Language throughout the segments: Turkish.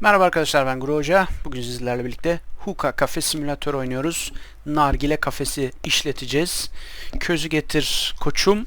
Merhaba arkadaşlar ben Guru Hoca. Bugün sizlerle birlikte Hookah Kafe Simülatör oynuyoruz. Nargile kafesi işleteceğiz. Közü getir koçum.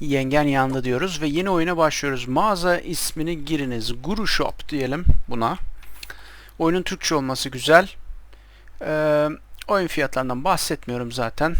Yengen yandı diyoruz ve yeni oyuna başlıyoruz. Mağaza ismini giriniz. Guru Shop diyelim buna. Oyunun Türkçe olması güzel. Ee, oyun fiyatlarından bahsetmiyorum zaten.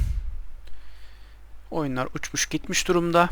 Oyunlar uçmuş gitmiş durumda.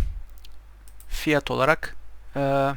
Fiyat olarak. Ee,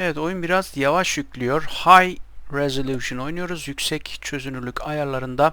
Evet oyun biraz yavaş yüklüyor. High Resolution oynuyoruz. Yüksek çözünürlük ayarlarında.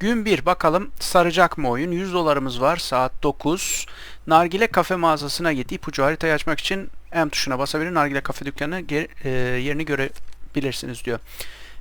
Gün 1 bakalım saracak mı oyun? 100 dolarımız var. Saat 9. Nargile kafe mağazasına git. İpucu haritayı açmak için M tuşuna basabilir. Nargile kafe dükkanı e, yerini görebilirsiniz diyor.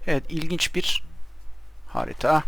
Evet ilginç bir harita.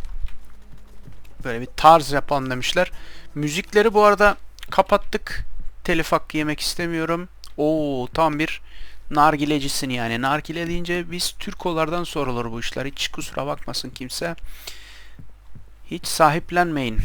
Böyle bir tarz yapalım demişler. Müzikleri bu arada kapattık. Telif hakkı yemek istemiyorum. Oo tam bir nargilecisin yani. Nargile deyince biz Türkolardan sorulur bu işler. Hiç kusura bakmasın kimse. Hiç sahiplenmeyin.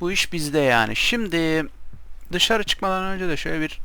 Bu iş bizde yani. Şimdi dışarı çıkmadan önce de şöyle bir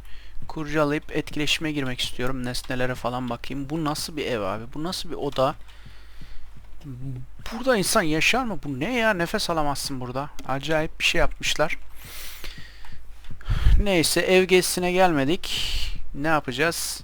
kurcalayıp etkileşime girmek istiyorum. Nesnelere falan bakayım. Bu nasıl bir ev abi? Bu nasıl bir oda? Burada insan yaşar mı? Bu ne ya? Nefes alamazsın burada. Acayip bir şey yapmışlar. Neyse ev gezisine gelmedik ne yapacağız?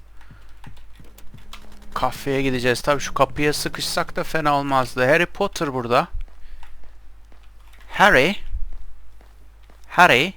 Kafeye gideceğiz. Tabii şu kapıya sıkışsak da fena olmazdı. Harry Potter burada. Harry. Harry.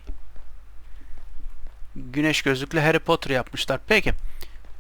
Güneş gözlüklü Harry Potter yapmışlar. Peki.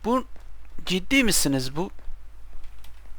Bu ciddi misiniz? Bu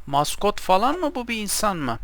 maskot falan mı? Bu bir insan mı?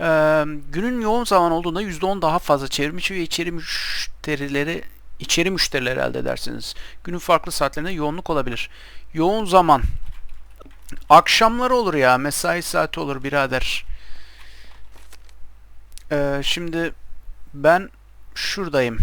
Ee, günün yoğun zaman olduğunda %10 daha fazla çevrimiçi ve içeri müşterileri içeri müşterileri elde edersiniz. Günün farklı saatlerinde yoğunluk olabilir. Yoğun zaman akşamları olur ya. Mesai saati olur birader. Ee, şimdi ben şuradayım.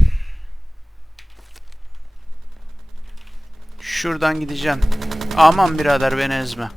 Şuradan gideceğim. Aman birader beni ezme.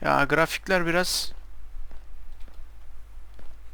Ya grafikler biraz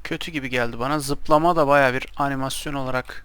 kötü gibi geldi bana. Zıplama da baya bir animasyon olarak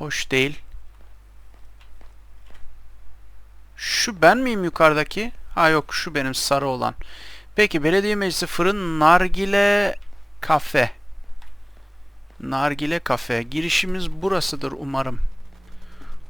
Hoş değil. Şu ben miyim yukarıdaki? Ha yok şu benim sarı olan. Peki belediye meclisi fırın nargile kafe. Nargile kafe. Girişimiz burasıdır umarım.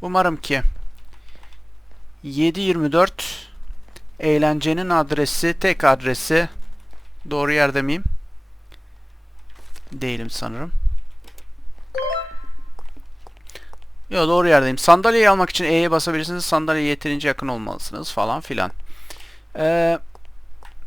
Umarım ki 724 eğlencenin adresi tek adresi doğru yerde miyim? Değilim sanırım. Yok doğru yerdeyim. Sandalyeyi almak için E'ye basabilirsiniz. Sandalyeye yeterince yakın olmalısınız falan filan. Ee,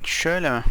şöyle mi?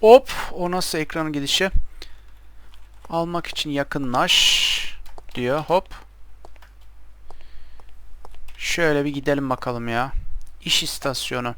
Hop. O nasıl ekranın gidişi? Almak için yakınlaş diyor. Hop. Şöyle bir gidelim bakalım ya. İş istasyonu.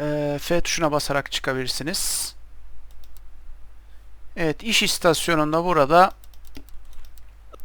Ee, F tuşuna basarak çıkabilirsiniz. Evet iş istasyonunda burada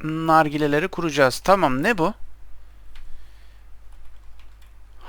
nargileleri kuracağız. Tamam ne bu?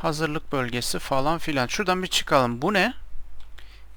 Hazırlık bölgesi falan filan. Şuradan bir çıkalım. Bu ne?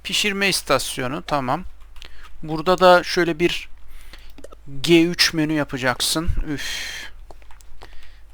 Pişirme istasyonu. Tamam. Burada da şöyle bir G3 menü yapacaksın. Üf.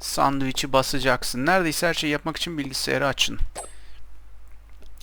Sandviçi basacaksın. Neredeyse her şeyi yapmak için bilgisayarı açın.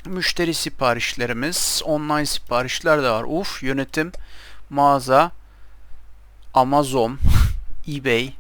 Müşteri siparişlerimiz. Online siparişler de var. Uf yönetim. Mağaza. Amazon. eBay,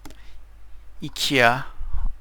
Ikea,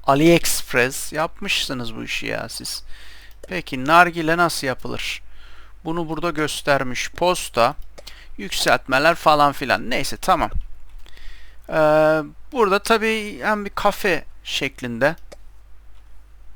AliExpress yapmışsınız bu işi ya siz. Peki nargile nasıl yapılır? Bunu burada göstermiş. Posta, yükseltmeler falan filan. Neyse tamam. Ee, burada tabii hem bir kafe şeklinde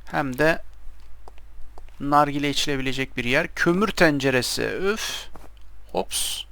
hem de nargile içilebilecek bir yer. Kömür tenceresi. Üf. Ops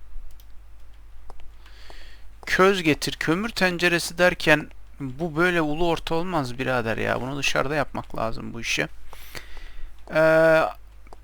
köz getir. Kömür tenceresi derken bu böyle ulu orta olmaz birader ya. Bunu dışarıda yapmak lazım bu işi. Ee,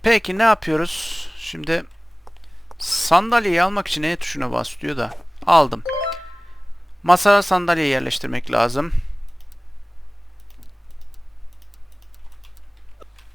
peki ne yapıyoruz? Şimdi sandalyeyi almak için E tuşuna bas diyor da. Aldım. Masaya sandalye yerleştirmek lazım.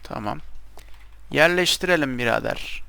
Tamam. Yerleştirelim birader.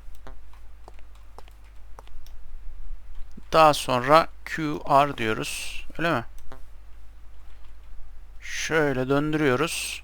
Daha sonra QR diyoruz. Öyle mi? Şöyle döndürüyoruz.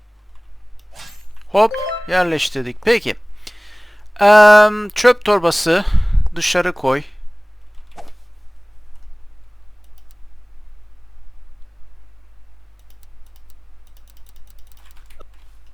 Hop yerleştirdik. Peki. Eee, çöp torbası dışarı koy.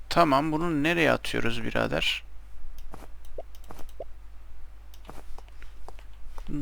Tamam bunu nereye atıyoruz birader?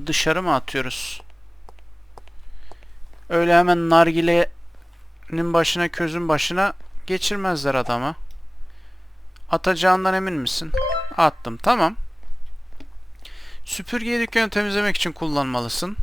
Dışarı mı atıyoruz? Öyle hemen nargilenin başına közün başına geçirmezler adamı. Atacağından emin misin? Attım. Tamam. Süpürgeyi dükkanı temizlemek için kullanmalısın.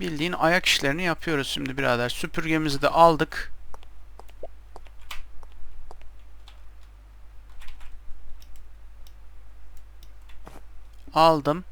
Bildiğin ayak işlerini yapıyoruz şimdi birader. Süpürgemizi de aldık. Aldım.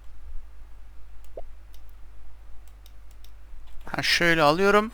Ha şöyle alıyorum.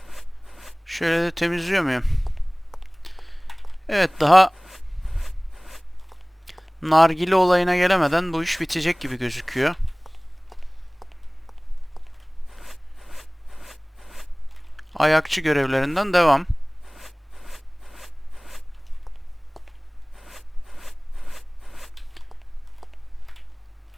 Şöyle de temizliyor muyum? Evet daha nargile olayına gelemeden bu iş bitecek gibi gözüküyor. Ayakçı görevlerinden devam.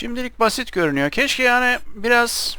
Şimdilik basit görünüyor. Keşke yani biraz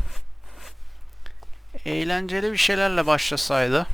eğlenceli bir şeylerle başlasaydı.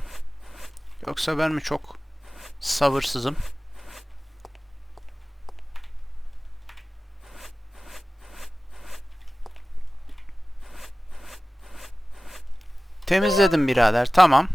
Yoksa ben mi çok sabırsızım? Temizledim birader. Tamam.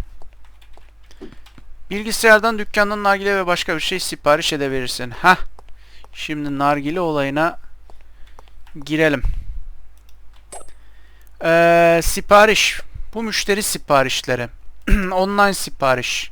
Bilgisayardan dükkandan nargile ve başka bir şey sipariş edebilirsin. Ha. Şimdi nargile olayına girelim. Ee, sipariş. Bu müşteri siparişleri. Online sipariş.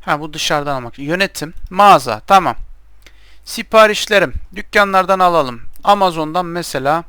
Ha bu dışarıdan almak. Yönetim. Mağaza. Tamam. Siparişlerim. Dükkanlardan alalım. Amazon'dan mesela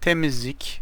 temizlik,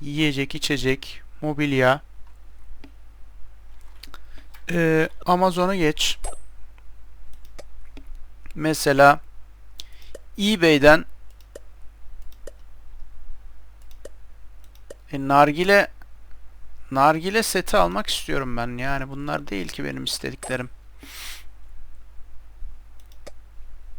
yiyecek, içecek, mobilya. Ee, Amazon'a geç. Mesela eBay'den e, nargile nargile seti almak istiyorum ben. Yani bunlar değil ki benim istediklerim.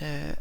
Ee,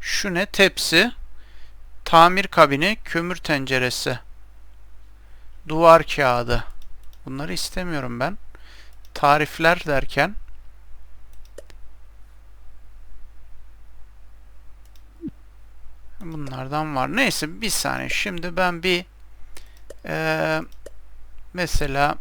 şu ne? Tepsi, tamir kabini, kömür tenceresi. Duvar kağıdı. Bunları istemiyorum ben. Tarifler derken bunlardan var. Neyse bir saniye. Şimdi ben bir ee, mesela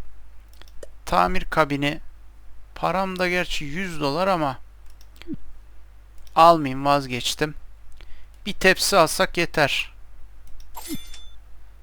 tamir kabini param da gerçi 100 dolar ama almayayım vazgeçtim. Bir tepsi alsak yeter.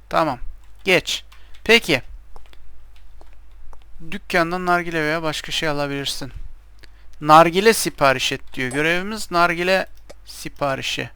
Tamam. Geç. Peki. Dükkandan nargile veya başka şey alabilirsin. Nargile sipariş et diyor. Görevimiz nargile siparişi.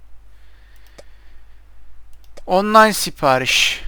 Online sipariş.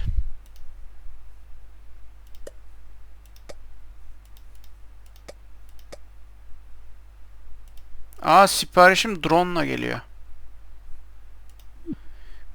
Aa siparişim drone ile geliyor.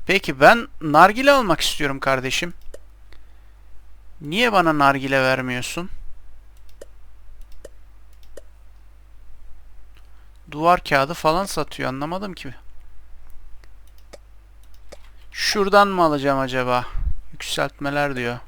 Peki ben nargile almak istiyorum kardeşim. Niye bana nargile vermiyorsun? Duvar kağıdı falan satıyor anlamadım ki. Şuradan mı alacağım acaba? Yükseltmeler diyor.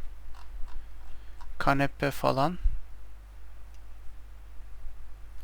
Kanepe falan.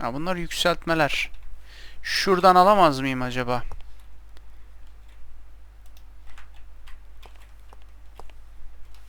Ha, bunlar yükseltmeler. Şuradan alamaz mıyım acaba?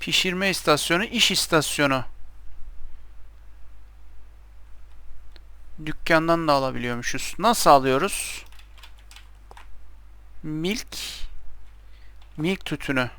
Pişirme istasyonu, iş istasyonu. Dükkandan da alabiliyormuşuz. Nasıl alıyoruz? Milk. Milk tütünü.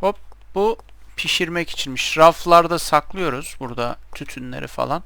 Hop bu pişirmek içinmiş. Raflarda saklıyoruz burada tütünleri falan.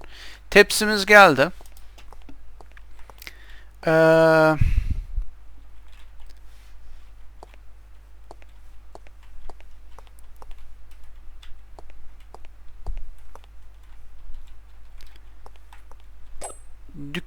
Tepsimiz geldi. Eee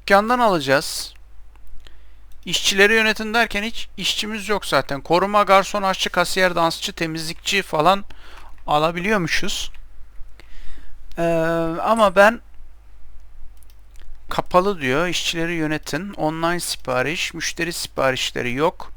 Dükkandan alacağız. İşçileri yönetin derken hiç işçimiz yok zaten. Koruma, garson, aşçı, kasiyer, dansçı, temizlikçi falan alabiliyormuşuz. Ee, ama ben kapalı diyor. İşçileri yönetin. Online sipariş, müşteri siparişleri yok.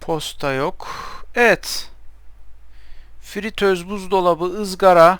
Posta yok. Evet. Fritöz, buzdolabı, ızgara,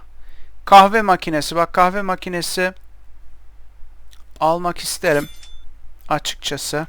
kahve makinesi. Bak kahve makinesi almak isterim. Açıkçası.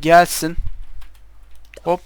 Gelsin. Hop.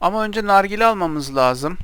Ama önce nargile almamız lazım.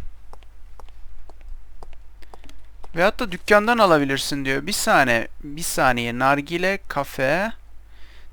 Veyahut da dükkandan alabilirsin diyor. Bir saniye, bir saniye. Nargile kafe,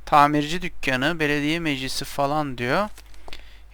tamirci dükkanı, belediye meclisi falan diyor.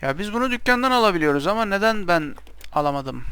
Ya biz bunu dükkandan alabiliyoruz ama neden ben alamadım?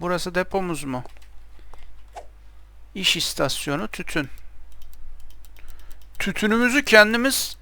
Burası depomuz mu? İş istasyonu, tütün. Tütünümüzü kendimiz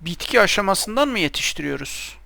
bitki aşamasından mı yetiştiriyoruz?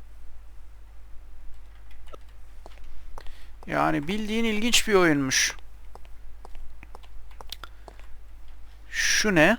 Yani bildiğin ilginç bir oyunmuş. Şu ne?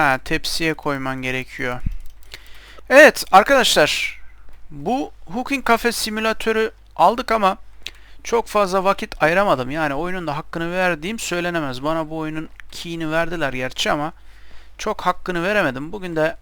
Ha, tepsiye koyman gerekiyor. Evet arkadaşlar, bu Hooking Cafe simülatörü aldık ama çok fazla vakit ayıramadım. Yani oyunun da hakkını verdiğim söylenemez. Bana bu oyunun key'ini verdiler gerçi ama çok hakkını veremedim. Bugün de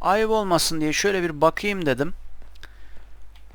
ayıp olmasın diye şöyle bir bakayım dedim.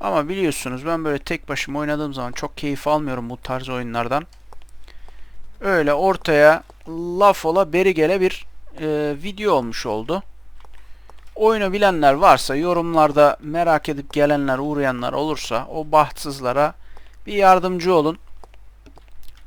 Ama biliyorsunuz ben böyle tek başıma oynadığım zaman çok keyif almıyorum bu tarz oyunlardan. Öyle ortaya laf ola beri gele bir e, video olmuş oldu. Oyunu bilenler varsa yorumlarda merak edip gelenler uğrayanlar olursa o bahtsızlara bir yardımcı olun.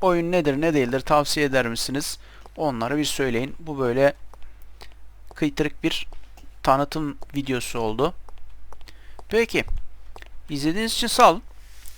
Oyun nedir ne değildir tavsiye eder misiniz? Onları bir söyleyin. Bu böyle kıytırık bir tanıtım videosu oldu. Peki. İzlediğiniz için sağ olun.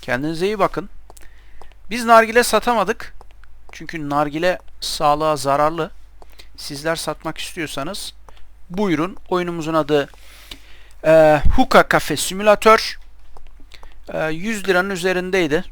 Kendinize iyi bakın. Biz nargile satamadık. Çünkü nargile sağlığa zararlı. Sizler satmak istiyorsanız buyurun. Oyunumuzun adı e, Hookah Cafe Simülatör. E, 100 liranın üzerindeydi.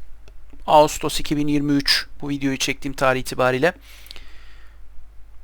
Ağustos 2023 bu videoyu çektiğim tarih itibariyle.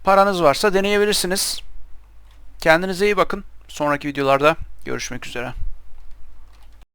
Paranız varsa deneyebilirsiniz. Kendinize iyi bakın. Sonraki videolarda görüşmek üzere.